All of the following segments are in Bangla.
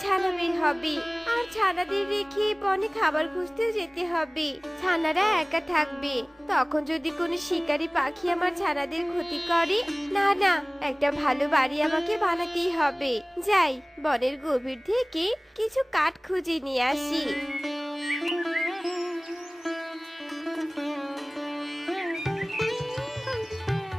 ছানা বের হবে। আর ছানাদের রেখে বনে খাবার খুঁজতেও যেতে হবে। ছানারা একা থাকবে। তখন যদি কোনো শিকারী পাখি আমার ছানাদের ক্ষতি করে, না না, একটা ভালো বাড়ি আমাকে বানাতেই হবে। যাই, বনের গভীর থেকে কিছু কাঠ খুঁজে নিয়ে আসি।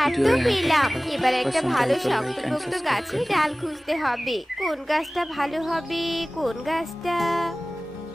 কাঠ তো পেলাম এবার একটা ভালো শক্তপোক্ত গাছের ডাল খুঁজতে হবে। কোন গাছটা ভালো হবে কোন গাছটা?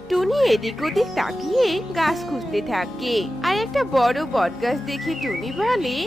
টুনি এদিক ওদিক তাকিয়ে গাছ খুঁজতে থাকে। আর একটা বড় বট গাছ দেখে টুনি বলে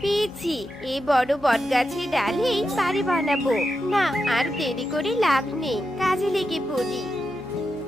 পেয়েছি এই বড় বট গাছের ডালেই বাড়ি বানাবো। না আর দেরি করে লাভ নেই। কাজে লেগে পড়ি।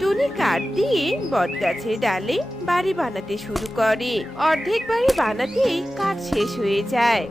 টুনি কাঠ দিয়ে বট গাছের ডালে বাড়ি বানাতে শুরু করে। অর্ধেক বাড়ি বানাতেই কাঠ শেষ হয়ে যায়।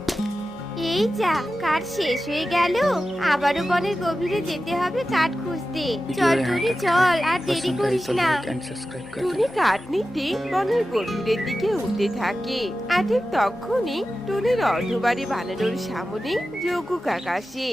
এই যা কাঠ শেষ হয়ে গেল। আবারও বনের গভীরে যেতে হবে কাঠ খুঁজতে। চল টুনি চল আর দেরি করিস না। টুনি কাঠ নিতে বনের গভীরের দিকে উঠতে থাকে। আর ঠিক তখনই টুনির অর্ধবাড়ি বানানোর সামনে যোগ্য কাক আসে।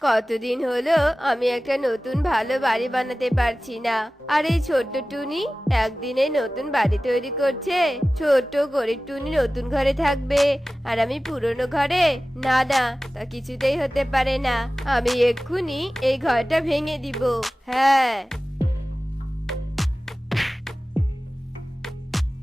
কতদিন হলো আমি একটা নতুন ভালো বাড়ি বানাতে পারছি না। আর এই ছোট্ট টুনি একদিনে নতুন বাড়ি তৈরি করছে। ছোট্ট গরিব টুনি নতুন ঘরে থাকবে। আর আমি পুরনো ঘরে? না না, তা কিছুতেই হতে পারে না। আমি এক্ষুনি এই ঘরটা ভেঙে দিব। হ্যাঁ।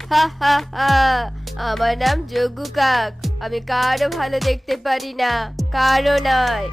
হা হা হা। আমার নাম যজ্ঞ কাক। আমি কারও ভালো দেখতে পারি না। কারও নয়।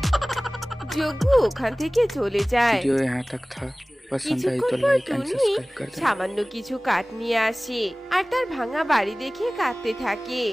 যোগ্য ওখান থেকে চলে যায় वीडियो यहाँ तक था पसंद आई तो কিছুক্ষণ পর लाइक एंड টুনি सब्सक्राइब कर देना সামান্য কিছু কাঠ নিয়ে আসে আর তার ভাঙা বাড়ি দেখে কাঁদতে থাকে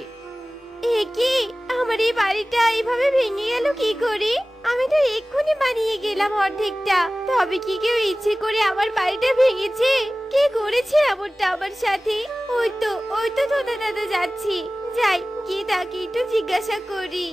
এ কি আমার এই বাড়িটা এইভাবে ভেঙে গেল কি করে আমি তো এক্ষুনি বানিয়ে গেলাম অর্ধেকটা তবে কি কেউ ইচ্ছে করে আমার বাড়িটা ভেঙেছে কে করেছে এমনটা আমার সাথে ওই তো ওই তো তোদা দাদা যাচ্ছি যাই গিয়ে তাকে একটু জিজ্ঞাসা করি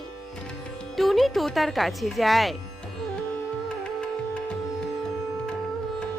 টুনি তোতার কাছে যায়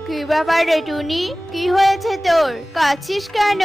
কি ব্যাপার রে টুনি? কি হয়েছে তোর? কাছিস কেন?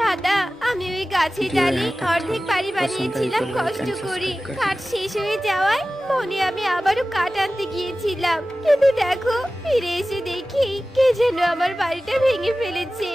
দাদা আমি ওই গাছের ডালে অর্ধেক বাড়ি বানিয়েছিলাম কষ্ট করে। কাঠ শেষ হয়ে যাওয়ায় মনে আমি আবারও কাঠ আনতে গিয়েছিলাম। কিন্তু দেখো ফিরে এসে দেখি কে যেন আমার বাড়িটা ভেঙে ফেলেছে।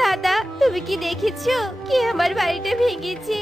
দাদা তুমি কি দেখেছ? কে আমার বাড়িটা ভেঙেছে?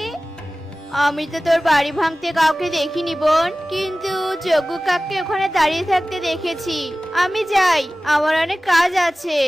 আমি তো তোর বাড়ি ভাঙতে কাউকে দেখিনি বোন কিন্তু যজ্ঞ কাককে ওখানে দাঁড়িয়ে থাকতে দেখেছি আমি যাই আমার অনেক কাজ আছে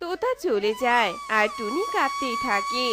তোতা চলে যায় আর টুনি কাঁদতেই থাকে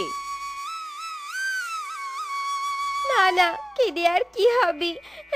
না না কেঁদে আর কি হবে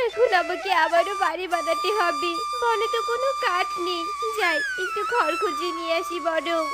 এখন আমাকে আবারও বাড়ি বানাতে হবে বনে তো কোনো কাঠ নেই যাই একটু ঘর খুঁজে নিয়ে আসি বরং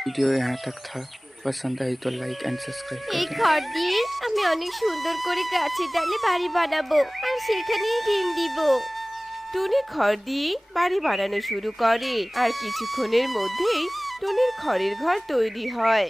वीडियो यहाँ तक था পছন্দ হয় তো লাইক এন্ড সাবস্ক্রাইব এই খড় দিয়ে আমি অনেক সুন্দর করে গাছের ডালে বাড়ি বানাবো আর সেখানেই ডিম দিব। টুনি ঘর দিয়ে বাড়ি বানানো শুরু করে আর কিছুক্ষণের মধ্যেই টুনির খড়ের ঘর তৈরি হয়।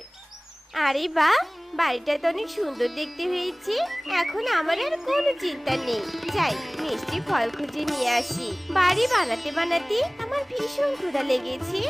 আরে বা বাড়িটা তো অনেক সুন্দর দেখতে হয়েছে। এখন আমার আর কোনো চিন্তা নেই। যাই মিষ্টি ফল খুঁজে নিয়ে আসি। বাড়ি বানাতে বানাতে আমার ভীষণ ক্ষুধা লেগেছে।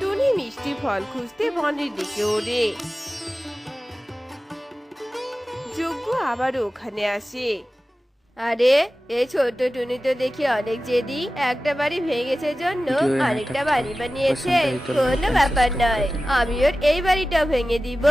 টুনি মিষ্টি ফল খুঁজতে বনের দিকে ওড়ে যজ্ঞ আবার ওখানে আসে। আরে এই ছোট টুনি তো দেখি অনেক জেদি একটা বাড়ি ভেঙেছে জন্য আরেকটা বাড়ি বানিয়েছে। কোনো ব্যাপার নয় আমি ওর এই বাড়িটাও ভেঙে দিব।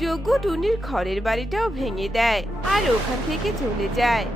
যজ্ঞ টুনির খড়ের বাড়িটাও ভেঙে দেয় আর ওখান থেকে চলে যায়।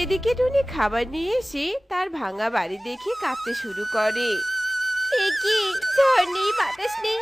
এদিকে টুনি খাবার নিয়ে এসে তার ভাঙা বাড়ি দেখে কাঁদতে শুরু করে। এ কি নেই, বাতাস নেই।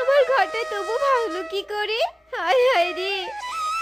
আমার ঘরটা তবু ভাঙলো কি করে? হায় হায় রে।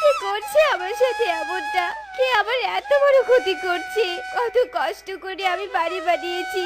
কে করছে আমার সাথে এমনটা? কে আমার এত বড় ক্ষতি করছে? কত কষ্ট করে আমি বাড়ি বানিয়েছি।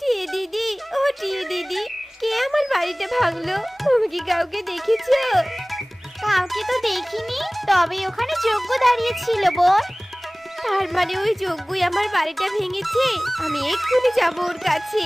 টিয়ে দিদি, ও টিয়ে দিদি, কে আমার বাড়িটা ভাঙলো? তুমি কি কাউকে দেখেছ? কাউকে তো দেখিনি, তবে ওখানে যজ্ঞ দাঁড়িয়ে ছিল বোন তার মানে ওই যজ্ঞই আমার বাড়িটা ভেঙেছে? আমি এক্ষুনি যাব ওর কাছে।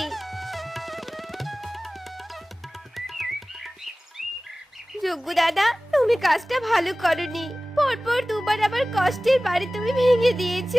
যজ্ঞ দাদা, তুমি কাজটা ভালো করনি। পরপর দুবার আমার কষ্টের বাড়ি তুমি ভেঙে দিয়েছ।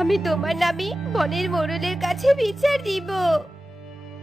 আমি তোমার নামে বনের মোড়লের কাছে বিচার দিব।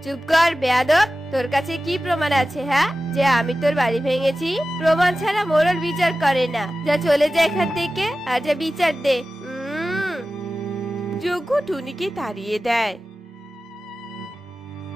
চুপ কর বেয়াদব, তোর কাছে কি প্রমাণ আছে হ্যাঁ? যে আমি তোর বাড়ি ভেঙেছি, প্রমাণ ছাড়া মোরল বিচার করে না। যা চলে যায় এখান থেকে, আর যা বিচার দে। যজ্ঞ টুনিকে তাড়িয়ে দেয়।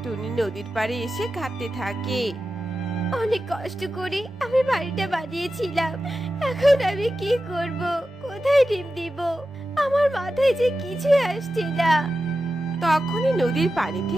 টুনি নদীর পাড়ে এসে কাঁদতে থাকে। অনেক কষ্ট করে আমি বাড়িটা বানিয়েছিলাম। এখন আমি কি করব? কোথায় ডিম দিব? আমার মাথায় যে কিছু আসছে না। তখনই নদীর পানিতে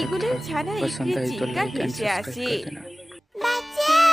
ইগুলের ছানা একটি চিৎকার ভেসে আসে। বাচ্চা!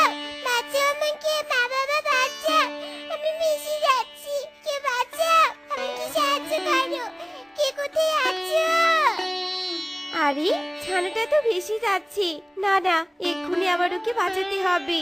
আরে ছানাটা তো ভেসে যাচ্ছে। না না এক্ষুনি আবার ওকে বাঁচাতে হবে।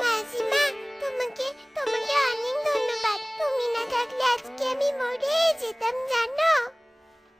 মাসিমা তোমাকে তোমাকে অনেক ধন্যবাদ। তুমি না থাকলে আজকে আমি মরে যেতাম জানো?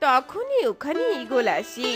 তখনই ওখানে ইগল আসে।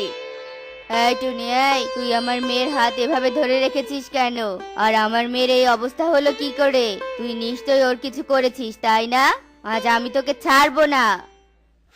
এই টুনি এই তুই আমার মেয়ের হাত এভাবে ধরে রেখেছিস কেন? আর আমার মেয়ের এই অবস্থা হলো কি করে? তুই নিশ্চয়ই ওর কিছু করেছিস তাই না? আজ আমি তোকে ছাড়বো না।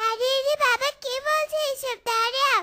আরে রে বাবা কে বলছে এসব? দাঁড়াও।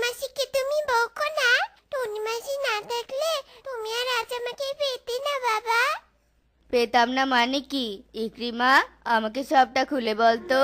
মাসিকে তুমি বকো না? টুনি মাসি না থাকলে তুমি আর আজ আমাকে পেতে না বাবা। পেতাম না মানে কি? ইকরিমা আমাকে সবটা খুলে বলতো।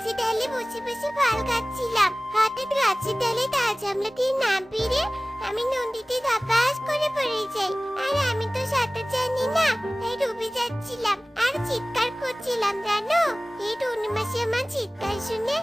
গাছের ডালে বসে বসে ফল খাচ্ছিলাম। হঠাৎ গাছের ডালে তাল জামলাটির নাম পেরে আমি নদীতে ধাপাস করে পড়ে যাই। আর আমি তো সাঁতার জানি না, তাই ডুবে যাচ্ছিলাম। আর চিৎকার করছিলাম, জানো? এই টুনি মাসি আমার চিৎকার শুনে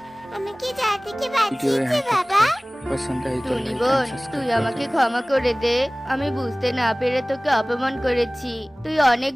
তুই আমাকে ক্ষমা করে দে। আমি বুঝতে না পেরে তোকে অপমান করেছি। তুই অনেক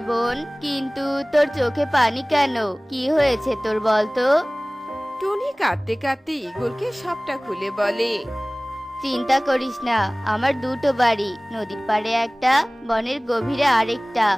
বোন কিন্তু তোর চোখে পানি কেন? হয়েছে তোর টুনি কাঁদতে কাঁদতে সবটা খুলে বলে চিন্তা করিস না আমার দুটো বাড়ি নদীর পাড়ে একটা বনের গভীরে আরেকটা।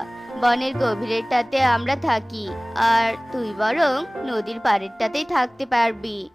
বনের গভীরেরটাতে আমরা থাকি আর তুই বরং নদীর পাড়েরটাতেই থাকতে পারবি।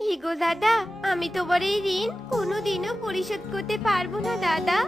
হিগো দাদা আমি তোমার এই ঋণ কোনোদিনও পরিশোধ করতে পারব না দাদা।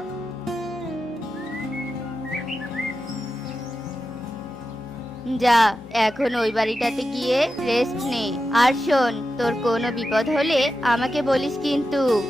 যা এখন ওই বাড়িটাতে গিয়ে রেস্ট নে। আর শোন তোর কোনো বিপদ হলে আমাকে বলিস কিন্তু।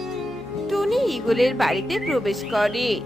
টুনি ইগলের বাড়িতে প্রবেশ করে।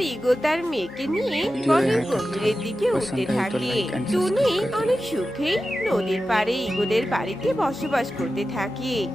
ইগল তার মেয়েকে নিয়ে বনের গভীরের দিকে উঠতে থাকে। টুনি অনেক সুখে নদীর পাড়ে ইগলের বাড়িতে বসবাস করতে থাকে।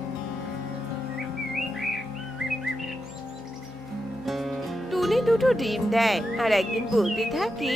টুনি দুটো ডিম দেয় আর একদিন বলতে থাকে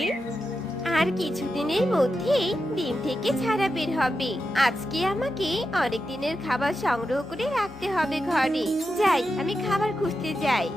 আর কিছুদিনের মধ্যেই ডিম থেকে ছাড়া বের হবে। আজকে আমাকে অনেক দিনের খাবার সংগ্রহ করে রাখতে হবে ঘরে। যাই আমি খাবার খুঁজতে যাই।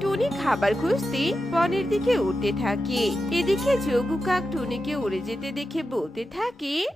টুনি খাবার খুঁজতে বনের দিকে উঠতে থাকে। এদিকে যোগু কাক টুনিকে উড়ে যেতে দেখে বলতে থাকে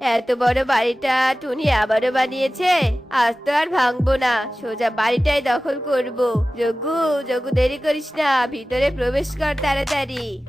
এত বড় বাড়িটা টুনি আবারও বানিয়েছে? আজ তো আর ভাঙবো না সোজা বাড়িটাই দখল করব। যোগু যোগু দেরি করিস না ভিতরে প্রবেশ কর তাড়াতাড়ি।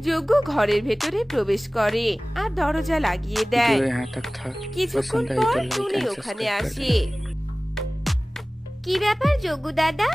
যোগ্য ঘরের ভেতরে প্রবেশ করে আর দরজা লাগিয়ে দেয়। কিছুক্ষণ পর টুনি ওখানে আসে। কি ব্যাপার যোগ্য দাদা?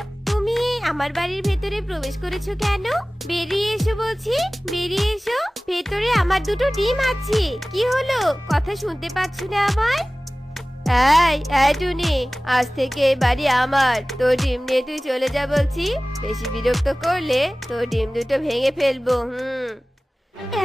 আমার বাড়ির ভেতরে প্রবেশ করেছ কেন? বেরিয়ে এসো বলছি, বেরিয়ে এসো। ভেতরে আমার দুটো ডিম আছে। কি হলো? কথা শুনতে পাচ্ছ না আমার? টুনি, আজ থেকে এই বাড়ি আমার। তোর ডিম নিয়ে তুই চলে যা বলছি। বেশি বিরক্ত করলে তোর ডিম দুটো ভেঙে ফেলব, হুম।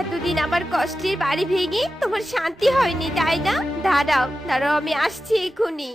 এতদিন আমার কষ্টের বাড়ি ভেঙে তোমার শান্তি হয়নি, তাই না? দাঁড়াও দাঁড়াও, আমি আসছি এক্ষুনি।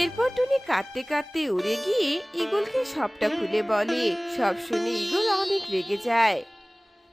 এরপর টুনি কাঁদতে কাঁদতে উড়ে গিয়ে ইগলকে সবটা খুলে বলে সব শুনে ইগল অনেক রেগে যায়।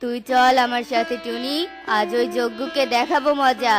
তুই চল আমার সাথে টুনি আজ ওই যজ্ঞকে দেখাবো মজা।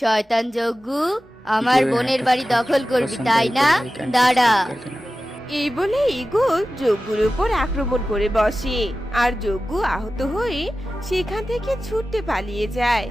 শয়তান যজ্ঞ আমার বোনের বাড়ি দখল করবি তাই না? দাঁড়া। এই বলে ইগল যজ্ঞর উপর আক্রমণ করে বসে আর যজ্ঞ আহত হয়ে সেখান থেকে ছুটতে পালিয়ে যায়।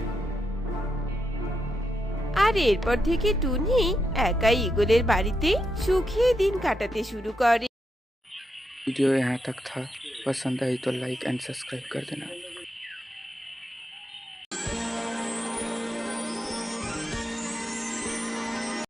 আর এরপর থেকে টুনি একাই ইগলের বাড়িতে সুখে দিন কাটাতে শুরু করে वीडियो यहाँ तक था पसंद आई तो लाइक एंड सब्सक्राइब कर देना